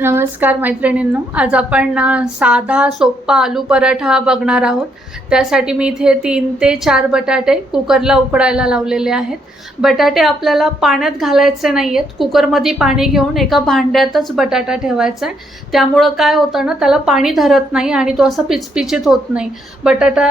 नमस्कार मैत्रिणींनो आज आपण साधा सोप्पा आलू पराठा बघणार आहोत. त्यासाठी मी इथे तीन ते चार बटाटे कुकरला उकडायला लावलेले आहेत. बटाटे आपल्याला पाण्यात घालायचे नाही आहेत कुकरमध्ये पाणी घेऊन एका भांड्यातच बटाटा ठेवायचा आहे. त्यामुळं काय होतं ना त्याला पाणी धरत नाही आणि तो असा पिचपिचीत होत नाही. बटाटा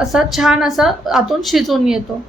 असा छान असा आतून शिजून येतो.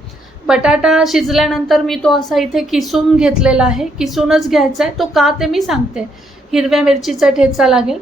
बटाटा शिजल्यानंतर मी तो असा इथे किसून घेतलेला आहे. किसूनच घ्यायचा आहे. तो का ते मी सांगते. हिरव्या मिरचीचा ठेचा लागेल.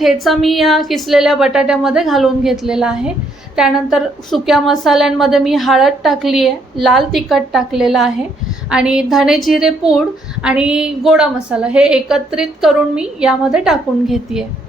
ठेचा मी या किसलेल्या बटाट्यामध्ये घालून घेतलेला आहे. त्यानंतर सुक्या मसाल्यांमध्ये मी हळद टाकली आहे लाल तिखट टाकलेलं आहे आणि धणे जिरे पूड आणि गोडा मसाला हे एकत्रित करून मी यामध्ये टाकून घेते आहे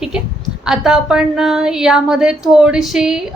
ठीक आहे? आता आपण यामध्ये थोडीशी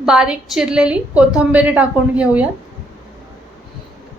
बारीक चिरलेली कोथिंबीर टाकून घेऊयात.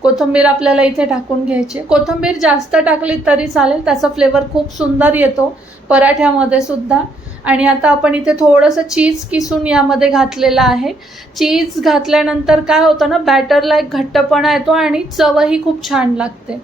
कोथिंबीर आपल्याला इथे टाकून घ्यायची आहे. कोथिंबीर जास्त टाकली तरी चालेल त्याचा फ्लेवर खूप सुंदर येतो पराठ्यामध्ये सुद्धा. आणि आता आपण इथे थोडंसं चीज किसून यामध्ये घातलेलं आहे. चीज घातल्यानंतर काय होतं ना बॅटरला एक घट्टपणा येतो आणि चवही खूप छान लागते.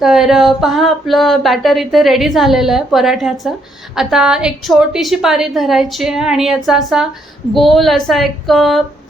तर पहा आपलं बॅटर इथे रेडी झालेलं आहे पराठ्याचं. आता एक छोटीशी पारी धरायची आहे आणि याचा असा गोल असा एक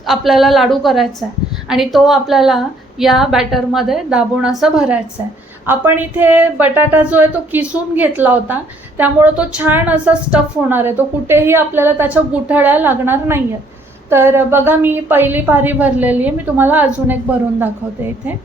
आपल्याला लाडू करायचा आहे आणि तो आपल्याला या बॅटरमध्ये दाबून असं भरायचा आहे आपण इथे बटाटा जो आहे तो किसून घेतला होता त्यामुळं तो छान असा स्टफ होणार आहे. तो कुठेही आपल्याला त्याच्या गुठळ्या लागणार नाही आहेत तर बघा मी पहिली पारी भरलेली आहे. मी तुम्हाला अजून एक भरून दाखवते इथे.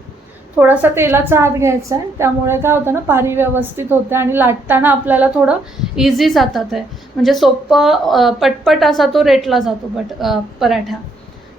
थोडासा तेलाचा हात घ्यायचा आहे त्यामुळे काय होतं ना पारी व्यवस्थित होते आणि लाटताना आपल्याला थोडं इझी जातात आहे. म्हणजे सोपं पटपट असा तो रेटला जातो बट पराठा.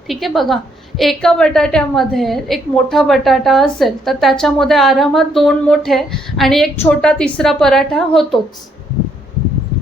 ठीक आहे बघा. एका बटाट्यामध्ये एक मोठा बटाटा असेल तर त्याच्यामध्ये आरामात दोन मोठे आणि एक छोटा तिसरा पराठा होतोच.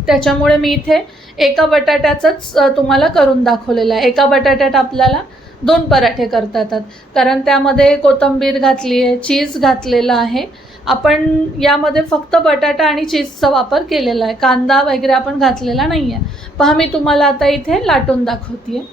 त्याच्यामुळे मी इथे एका बटाट्याचंच तुम्हाला करून दाखवलेलं आहे. एका बटाट्यात आपल्याला दोन पराठे करता येतात. कारण त्यामध्ये कोथिंबीर घातली आहे चीज घातलेलं आहे. आपण यामध्ये फक्त बटाटा आणि चीजचा वापर केलेला आहे. कांदा वगैरे आपण घातलेला नाही आहे पहा मी तुम्हाला आता इथे लाटून दाखवते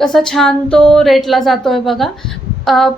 कसा छान तो रेटला जातो आहे बघा.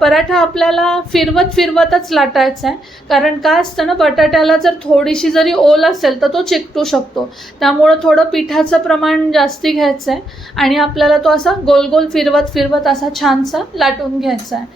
पराठा आपल्याला फिरवत फिरवतच लाटायचा आहे. कारण काय असतं ना बटाट्याला जर थोडीशी जरी ओल असेल तर तो चिकटू शकतो. त्यामुळं थोडं पिठाचं प्रमाण जास्ती घ्यायचं आहे आणि आपल्याला तो असा गोल गोल फिरवत फिरवत असा छानसा लाटून घ्यायचा आहे.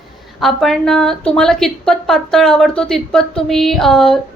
आपण तुम्हाला कितपत पातळ आवडतो तितपत तुम्ही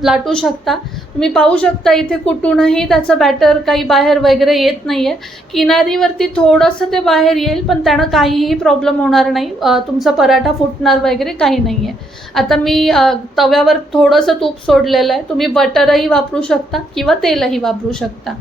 लाटू शकता. तुम्ही पाहू शकता इथे कुठूनही त्याचं बॅटर काही बाहेर वगैरे येत नाही आहे किनारीवरती थोडंसं ते बाहेर येईल पण त्यानं काहीही प्रॉब्लेम होणार नाही. तुमचा पराठा फुटणार वगैरे काही नाही आहे आता मी तव्यावर थोडंसं तूप सोडलेलं आहे. तुम्ही बटरही वापरू शकता किंवा तेलही वापरू शकता.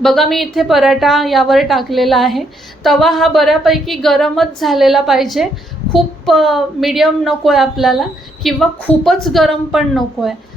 बघा मी इथे पराठा यावर टाकलेला आहे. तवा हा बऱ्यापैकी गरमच झालेला पाहिजे. खूप मीडियम नको आहे आपल्याला किंवा खूपच गरम पण नको आहे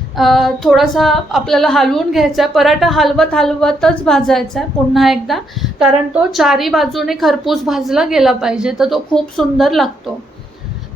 थोडासा आपल्याला हलवून घ्यायचा आहे पराठा हलवत हलवतच भाजायचा आहे पुन्हा एकदा. कारण तो चारी बाजूने खरपूस भाजला गेला पाहिजे तर तो खूप सुंदर लागतो.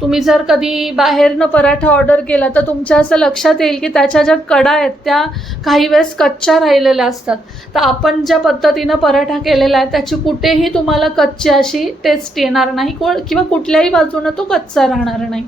तुम्ही जर कधी बाहेरनं पराठा ऑर्डर केला तर तुमच्या असं लक्षात येईल की त्याच्या ज्या कडा आहेत त्या काही वेळेस कच्च्या राहिलेल्या असतात. तर आपण ज्या पद्धतीनं पराठा केलेला आहे त्याची कुठेही तुम्हाला कच्ची अशी टेस्ट येणार नाही. किंवा कुठल्याही बाजूनं तो कच्चा राहणार नाही.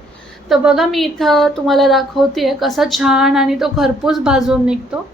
तर बघा मी इथं तुम्हाला दाखवते कसा छान आणि तो खरपूस भाजून निघतो.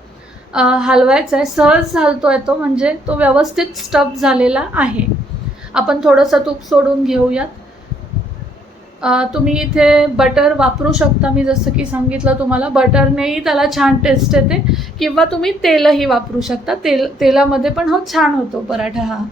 हलवायचा आहे. सहज हलतो आहे तो म्हणजे तो व्यवस्थित स्टफ झालेला आहे. आपण थोडंसं तूप सोडून घेऊयात. तुम्ही इथे बटर वापरू शकता. मी जसं की सांगितलं तुम्हाला बटरनेही त्याला छान टेस्ट येते. किंवा तुम्ही तेलही वापरू शकता. तेल तेलामध्ये पण हो छान होतो पराठा हा.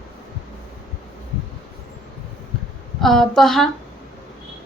पहा.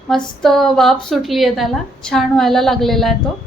मस्त वाफ सुटली आहे त्याला. छान व्हायला लागलेला आहे तो.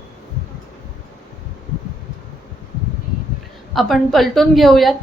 आपण पलटून घेऊयात.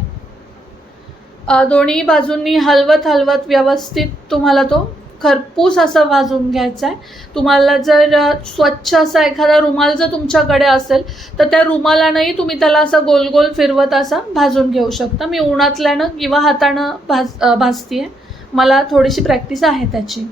दोन्ही बाजूंनी हलवत हलवत व्यवस्थित तुम्हाला तो खरपूस असं भाजून घ्यायचं आहे तुम्हाला जर स्वच्छ असा एखादा रुमाल जर तुमच्याकडे असेल तर त्या रुमालानंही तुम्ही त्याला असं गोल गोल फिरवत असा भाजून घेऊ शकता. मी उन्हातल्यानं किंवा हातानं भाज अ, आहे मला थोडीशी प्रॅक्टिस आहे त्याची.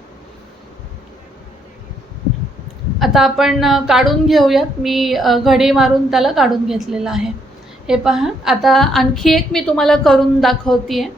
आता आपण काढून घेऊयात. मी घडी मारून त्याला काढून घेतलेलं आहे. हे पहा. आता आणखी एक मी तुम्हाला करून दाखवते आहे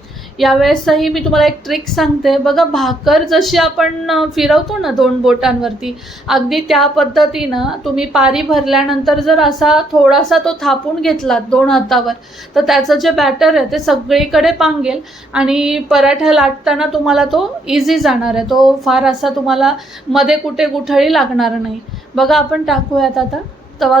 यावेळेसही मी तुम्हाला एक ट्रिक सांगते. बघा भाकर जशी आपण फिरवतो ना दोन बोटांवरती अगदी त्या पद्धतीनं तुम्ही पारी भरल्यानंतर जर असा थोडासा तो थापून घेतलात दोन हातावर तर त्याचं जे बॅटर आहे ते सगळीकडे पांगेल आणि पराठ्या लाटताना तुम्हाला तो इझी जाणार आहे. तो फार असा तुम्हाला मध्ये कुठे गुठळी लागणार नाही. बघा आपण टाकूयात आता. तवा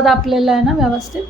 दापलेला आहे ना व्यवस्थित.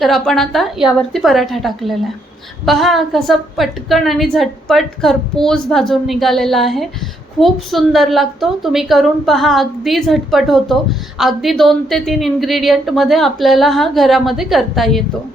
तर आपण आता यावरती पराठा टाकलेला आहे. पहा कसं पटकन आणि झटपट खरपूस भाजून निघालेला आहे. खूप सुंदर लागतो. तुम्ही करून पहा अगदी झटपट होतो. अगदी दोन ते तीन इन्ग्रेडियंटमध्ये आपल्याला हा घरामध्ये करता येतो.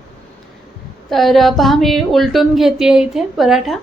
तर पहा मी उलटून घेते इथे पराठा.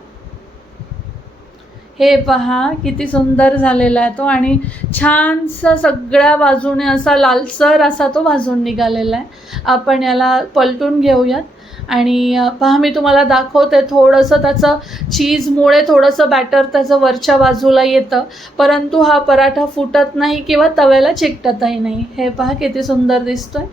हे पहा किती सुंदर झालेला आहे तो आणि छानसा सगळ्या बाजूने असा लालसर असा तो भाजून निघालेला आहे. आपण याला पलटून घेऊयात. आणि पहा मी तुम्हाला दाखवते थोडंसं त्याचं चीजमुळे थोडंसं बॅटर त्याचं वरच्या बाजूला येतं. परंतु हा पराठा फुटत नाही किंवा तव्याला चिकटतही नाही. हे पहा किती सुंदर दिसतोय.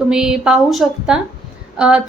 तुम्ही पाहू शकता.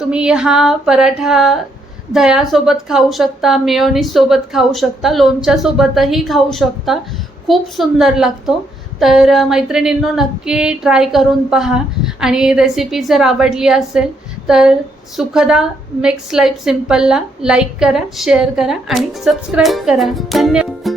तुम्ही हा पराठा दह्यासोबत खाऊ शकता मेयोनीसोबत खाऊ शकता लोणच्यासोबतही खाऊ शकता. खूप सुंदर लागतो. तर मैत्रिणींनो नक्की ट्राय करून पहा. आणि रेसिपी जर आवडली असेल तर सुखदा मेक्स लाईफ सिम्पलला लाईक करा शेअर करा आणि सबस्क्राईब करा. धन्यवाद.